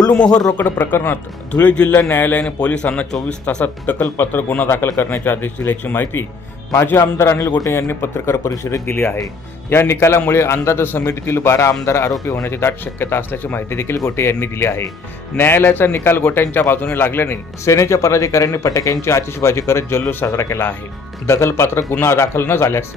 गुलमोहर रोकड प्रकरणात धुळे जिल्हा न्यायालयाने पोलिसांना चोवीस तासात दखलपत्र गुन्हा दाखल करण्याचे आदेश दिल्याची माहिती माजी आमदार अनिल गोटे यांनी पत्रकार परिषदेत दिली आहे. या निकालामुळे अंदाज समितीतील बारा आमदार आरोपी होण्याची दाट शक्यता असल्याची माहिती देखील गोटे यांनी दिली आहे. न्यायालयाचा निकाल गोट्यांच्या बाजूने लागल्याने सेनेच्या पदाधिकाऱ्यांनी फटाक्यांची आतिषबाजी करत जल्लोष साजरा केला आहे. दखलपात्र गुन्हा दाखल न झाल्यास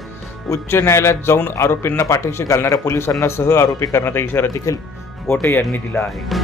उच्च न्यायालयात जाऊन आरोपींना पाठीशी घालणाऱ्या पोलिसांना सह आरोपी करण्याचा इशारा देखील गोटे यांनी दिला आहे.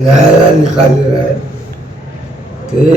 न्यायालयात निकाल आहे ते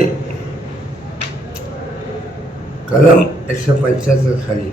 कलम एकशे पंच्याहत्तर खाली.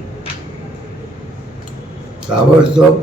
ताबडतोब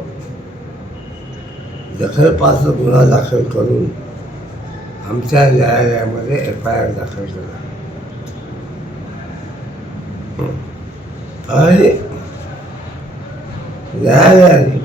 दखलपात्र गुन्हा दाखल करून आमच्या न्यायालयामध्ये एफ आय आर दाखल केला आणि न्यायालयाने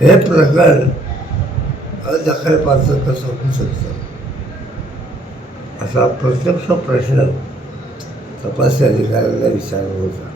हे प्रकरण अदखलपात्र कसं होऊ शकतं असा प्रत्यक्ष प्रश्न तपास अधिकाऱ्याला विचारला होता.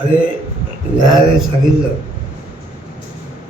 आणि न्यायालयाने सांगितलं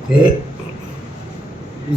ते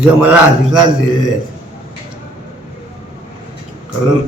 जे मला अधिकार दिलेले आहेत कलम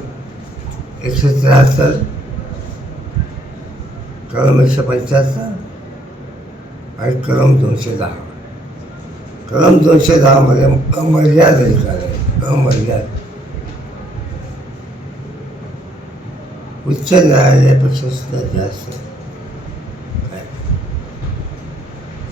एकशे त्र्याहत्तर कलम एकशे पंच्याहत्तर आणि कलम दोनशे दहा. कलम दोनशे दहामध्ये अमर्याद अधिकार आहे अमर्याद उच्च न्यायालयापेक्षा सुद्धा जास्त.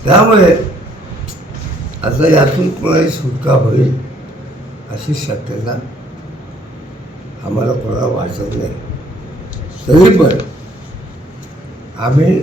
त्यामुळे आता यातून कोणाची सुटका होईल अशी शक्यता आम्हाला कोणाला वाटत नाही. तरी पण आम्ही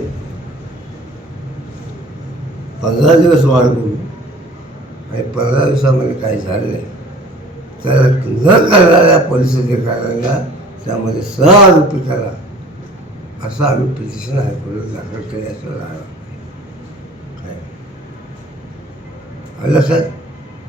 पंधरा दिवस वाढवून आणि पंधरा दिवसामध्ये काही झालं नाही तर न करणाऱ्या पोलीस अधिकाऱ्यांना त्यामध्ये सहआरोपी करा. असं आम्ही पिटिशन हायकोर्टात दाखल केल्याचं राहिलं काय? आलं सर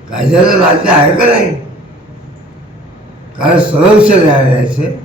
कायद्याला राज्य आहे का नाही? कारण सर्वोच्च न्यायालयाचे?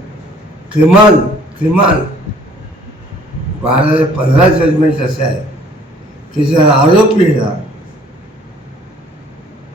किमान किमान बारा ते पंधरा जजमेंट असे आहे की जर आरोपीला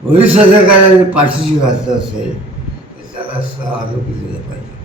पोलीस अधिकाऱ्यांनी पाठीशी घातलं असेल तर त्याला सह आरोपी दिला पाहिजे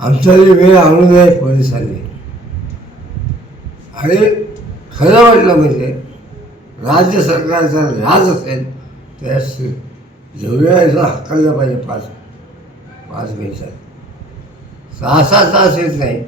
आमच्याकडे वेळ आणू नये पोलिसांनी आणि खरं म्हटलं म्हणजे राज्य सरकारचा राज असेल तर जेवढ्या याचा हक्कलं पाहिजे पाच पाच मिनिटात सहा सहा तास येत नाही।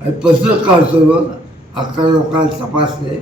आणि पत्रक काढतो मग अकरा लोकांना तपासणे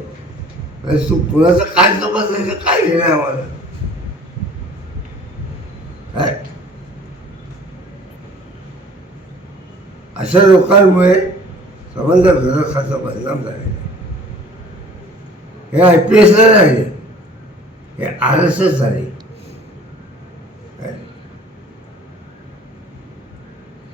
तू कुणाचं काय तपासायचं काय घेणं आहे आम्हाला. काय? अशा लोकांमुळे संबंध घर खातं बदनाम झालेला हे आय पी एसला झाले हे आर एस एस झाले. काय?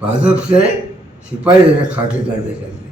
भाजपचे शिपाई झाले खाकी दंडाच्यातले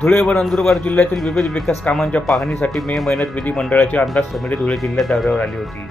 धुळे व नंदुरबार जिल्ह्यातील विविध विकास कामांच्या पाहणीसाठी मे महिन्यात विधिमंडळाची अंदाज समिती धुळे जिल्ह्यात दौऱ्यावर आली होती.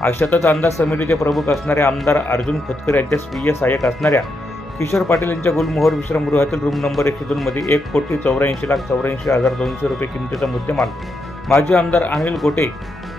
अशातच अंदाज समितीचे प्रमुख असणारे आमदार अर्जुन खोतकर यांच्या स्वीय सहाय्यक असणाऱ्या किशोर पाटील यांच्या गुलमोहर विश्रामगृहातील रूम नंबर एकशे दोनमध्ये एक कोटी चौऱ्याऐंशी लाख चौऱ्याऐंशी हजार दोनशे रुपये किमतीचा मुद्देमाल माजी आमदार अनिल गोटे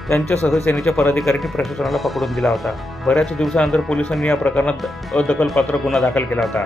यांच्यासह सेनेच्या पदाधिकाऱ्यांनी प्रशासनाला पकडून दिला होता. बऱ्याच दिवसानंतर पोलिसांनी या प्रकरणात अदखलपात्र गुन्हा दाखल केला होता.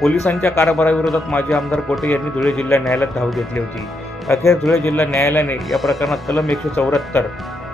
पोलिसांच्या कारभाराविरोधात माजी आमदार कोटे यांनी धुळे जिल्हा न्यायालयात धाव घेतली होती. अखेर धुळे जिल्हा न्यायालयाने या प्रकरणात कलम एकशे चौऱ्याहत्तर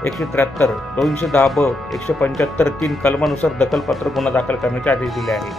एकशे त्र्याहत्तर दोनशे दहा ब एकशे पंच्याहत्तर तीन कलमानुसार दखलपत्र गुन्हा दाखल करण्याचे आदेश दिले आहे.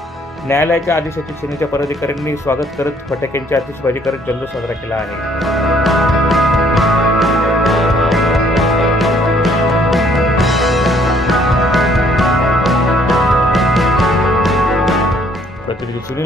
न्यायालयाच्या आदेशाचे सेनेच्या पदाधिकाऱ्यांनी स्वागत करत फटाक्यांची आतिषबाजी करत जल्लोष साजरा केला आहे.